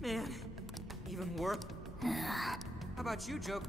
Man, even worse. How about you, Joke?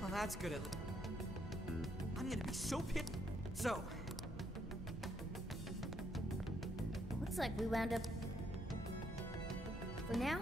Well, that's good at least. I'm gonna be so pissed. So, Looks like we wound up. For now,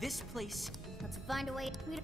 this place. let's find a way. We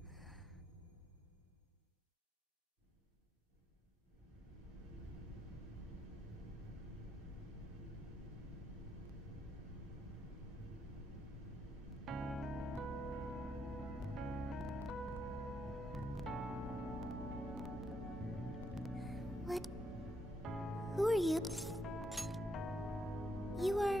you? Are.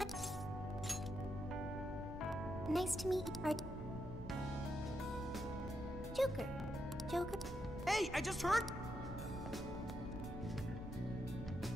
uh, Nice to meet you. Are... Joker. Joker. Hey, I just heard.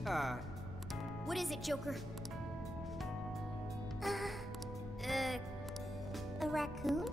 Uh, What is it, Joker? Uh... Uh. A raccoon?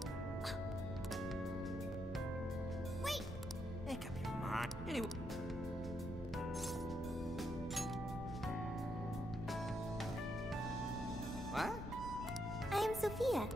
I.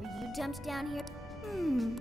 Were you dumped down here? Hmm.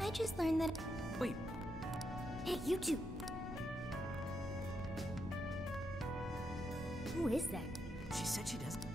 I just learned that. Wait, Hey, you two! Who is that? she said she doesn't.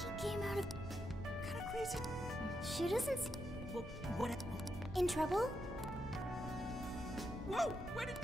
She came out of. Kind of crazy. She doesn't. Well, what? In trouble? Whoa! Where did?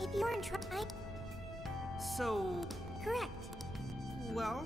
If you're in trouble, I. So, Correct. well,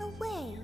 Away.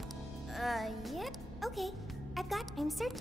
Uh, yeah? Okay. I've got. I'm certain.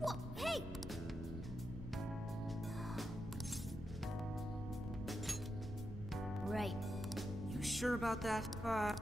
Whoa, hey! Right. you sure about that? Uh,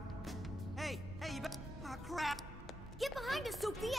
hey, hey, you bet. Ah, crap. Get behind us, Sophia!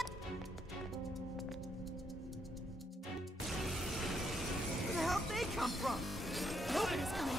Where the hell they come from?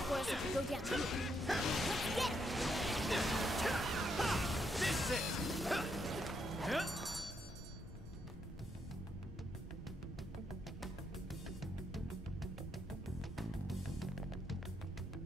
For us if we go down here. Let's get him! This is it.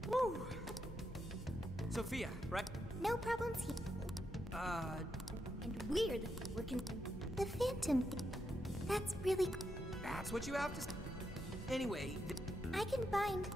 Woo. Sophia, right? No problems here. Uh, And weird, we're con- The phantom. thing. That's really. c- that's what you have to. Anyway, I can bind.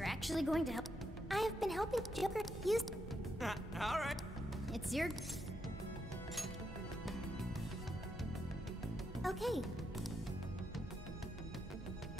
You're actually going to help. I have been helping Joker use. Uh, all right. It's your. Okay.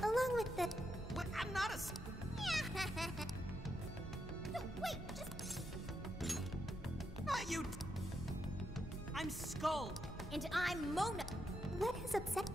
Along with the. What? I'm not a. No, wait, just. Not you. I'm Skull. And I'm Mona. What has upset?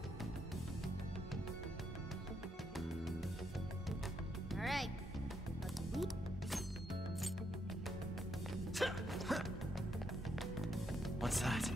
What's that?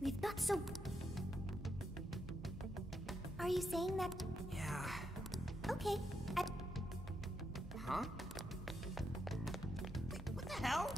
We've got so. Are you saying that? Yeah. Okay. I, Huh? Wait, what the hell?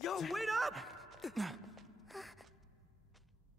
Yo, wait up!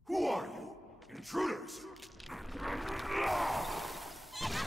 Who are you? Intruders!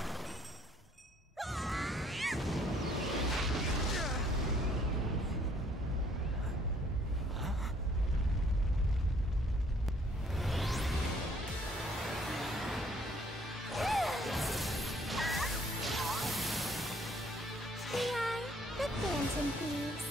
Phantom Thieves.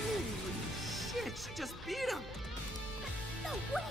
Holy shit, she just beat him! No, wait!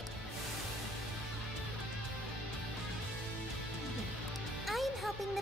I am helping the.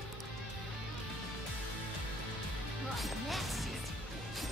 What next?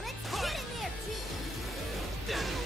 Let's get in there, team!